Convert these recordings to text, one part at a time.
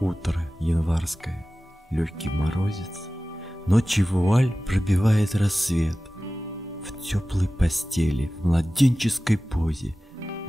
Утро январское, легкий морозец, Ночи вуаль пробивает рассвет. В теплой постели, в младенческой позе,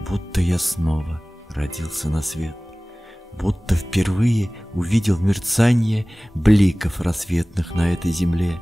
Будто я снова родился на свет. Будто впервые увидел мерцание Бликов рассветных на этой земле.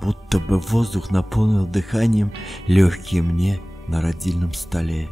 Будто бы воздух наполнил дыханием Легкие мне на родильном столе.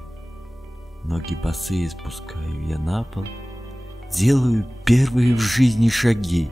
Ноги босые спускаю я на пол — Делаю первые в жизни шаги.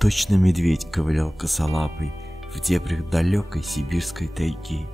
Точно медведь ковылял косолапый В дебрях далекой сибирской тайги.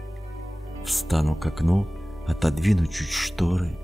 Встану к окну, отодвину чуть шторы.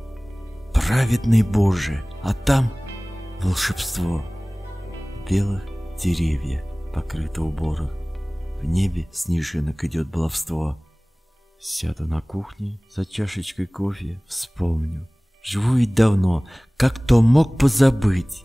Праведный Боже, а там волшебство. Белых деревья покрыто уборах, В небе снежинок идет баловство. Сяду на кухне за чашечкой кофе, вспомню — Живу ведь давно, как кто мог позабыть?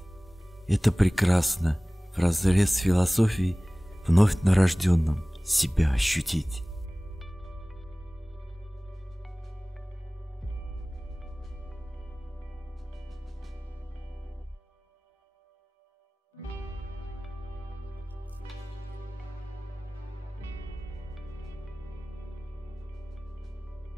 Это прекрасно, в разрез философии вновь нарожденном себя ощутить.